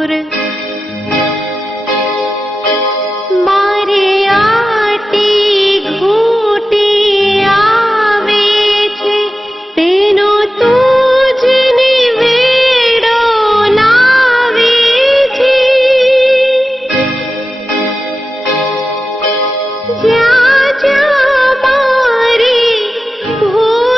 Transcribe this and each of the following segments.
वाहिशनादूर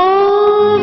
ओ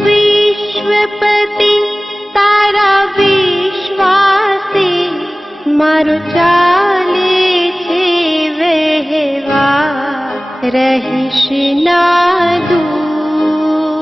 विश्वपति तारा विश्वासे मरुचाले छे विश्वासि मु दूर।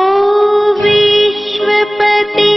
ओ विश्वपति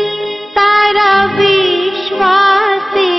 तारा विश्वासे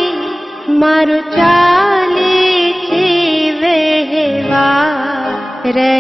मरु चा द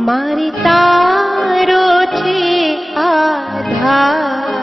મારી તારો છે આધાર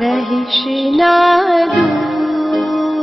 રહીશ ના દૂર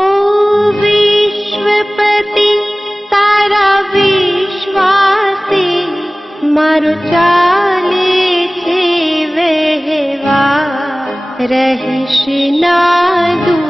ઓ વિશ્વપતિ તારા વિશ્વાસે મારું ચાલે છે વહેવા રહીશ ના દૂર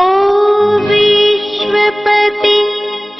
ओ विश्वपति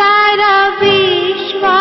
तारा विश्वासिवा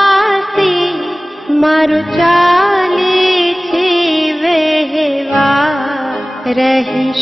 रहिशनादुर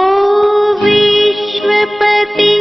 ओ विश्वपति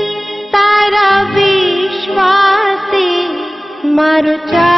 तारा विश्वाति मरुचा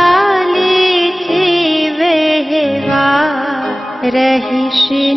છે